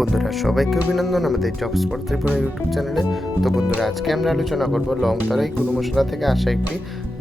বন্ধুরা, সবাইকে অভিনন্দন আমাদের জব স্পট ত্রিপুরা ইউটিউব চ্যানেলে। তো বন্ধুরা, আজকে আমরা আলোচনা করব লং তরাই কোনো মশলা থেকে আসা একটি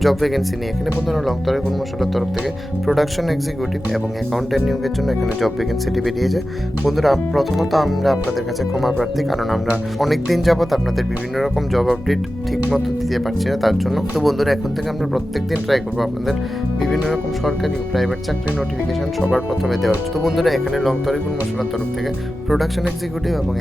জব ভ্যাকেন্সি নিয়ে এখানে বন্ধুরা লং কোনো মশলার তরফ থেকে প্রোডাকশন এক্সিকিউটিভ এবং অ্যাকাউন্টেন্ট নিয়োগের জন্য এখানে জব ভ্যাকেন্সিটি বেরিয়েছে। বন্ধুরা, প্রথমত আমরা আপনাদের কাছে ক্ষমা প্রার্থী, কারণ আমরা অনেক দিন যাবত আপনাদের বিভিন্ন রকম জব আপডেট ঠিক মতো দিতে পারছি না তার জন্য। তো বন্ধুরা, এখন থেকে আমরা প্রত্যেক দিন ট্রাই করব আপনাদের বিভিন্ন রকম সরকারি ও প্রাইভেট চাকরির নোটিফিকেশন সবার প্রথমে দেওয়ার তো বন্ধুরা, এখানে লং তরাই কোনো মশলার তরফ থেকে প্রোডাকশন এক্সিকিউটিভ এবং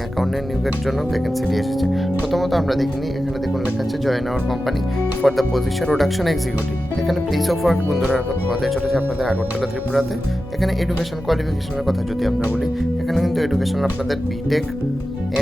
অ্যাকাউন্টেন্ট নিয়োগের জন্য ভ্যাকেন্সিটি এসেছে। প্রথমত আমরা দেখিনি এখানে দেখুন লেখা আছে join our company for the position production executive এখানে প্লেস অফ ওয়ার্ক বন্ধুরা কথায় চলেছে আপনাদের আগরতলা ত্রিপুরাতে। এখানে এডুকেশন কোয়ালিফিকেশনের কথা যদি আমরা বলি, এখানে কিন্তু এডুকেশন আপনাদের বিটেক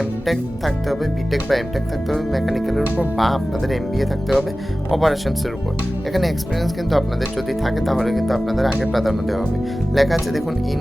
এমটেক থাকতে হবে। বিটেক বা এমটেক থাকতে হবে। মেকানিক্যালের উপর বা আপনাদের এমবিএ থাকতে হবে অপারেশনসের উপর। এখানে এক্সপিরিয়েন্স কিন্তু আপনাদের যদি থাকে, তাহলে কিন্তু আপনাদের আগে প্রাধান্য দেওয়া হবে। লেখা আছে দেখুন in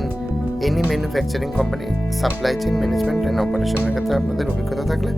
any manufacturing company supply chain management and অপারেশনের ক্ষেত্রে আপনাদের অভিজ্ঞতা থাকলে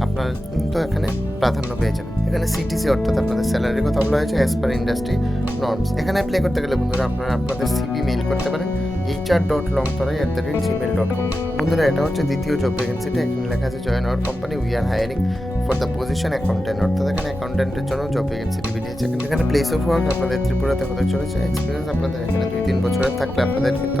আপনার কিন্তু এখানে প্রাধান্য পেয়ে যাবেন। এখানে সিটিসি অর্থাৎ আপনাদের স্যালারির কথা বলা হয়েছে অ্যাজ পার ইন্ডাস্ট্রি নর্মস এখানে অ্যাপ্লাই করতে গেলে বন্ধুরা আপনারা আপনাদের সিপি মেইল করতে পারেন। HR dot long Tarai at the rate Gmail dot com বন্ধুরা, এটা হচ্ছে দ্বিতীয় জব ভ্যাকেন্সিটা এখানে লেখা আছে join our company we are hiring for the position accountant অর্থাৎ এখানে অ্যাকাউন্টেন্টের জন্য জব ভ্যাকেন্সিটি বেরিয়েছে। কিন্তু এখানে প্লেস অফ ওয়ার্ক আপনাদের ত্রিপুরাতে হতে চলেছে। এক্সপিরিয়েন্স আপনাদের এখানে দুই তিন বছরের থাকলে আপনাদের কিন্তু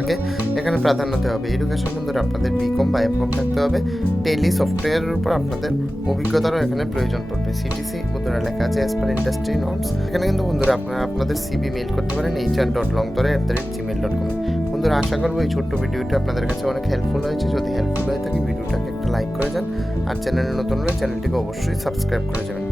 আগে এখানে প্রাধান্য দেওয়া হবে। এডুকেশন বন্ধুরা আপনাদের বিকম বা এমকম থাকতে হবে। টেলি সফটওয়্যারের উপর আপনাদের অভিজ্ঞতারও এখানে প্রয়োজন পড়বে। সিটিসি বন্ধুরা, লেখা আছে অ্যাজ পার ইন্ডাস্ট্রি নর্মস এখানে কিন্তু বন্ধুরা, আপনারা আপনাদের সিবি মেইল করতে পারেন এইচআর ডট লং তরে at the rate gmail dot com বন্ধুরা, আশা করব এই ছোট্ট ভিডিওটি আপনাদের কাছে অনেক হেল্পফুল হয়েছে। যদি হেল্পফুল হয়ে থাকে ভিডিওটাকে একটা লাইক করে যান। আর চ্যানেলে নতুন হলে চ্যানেলটিকে অবশ্যই সাবস্ক্রাইব করে যাবেন।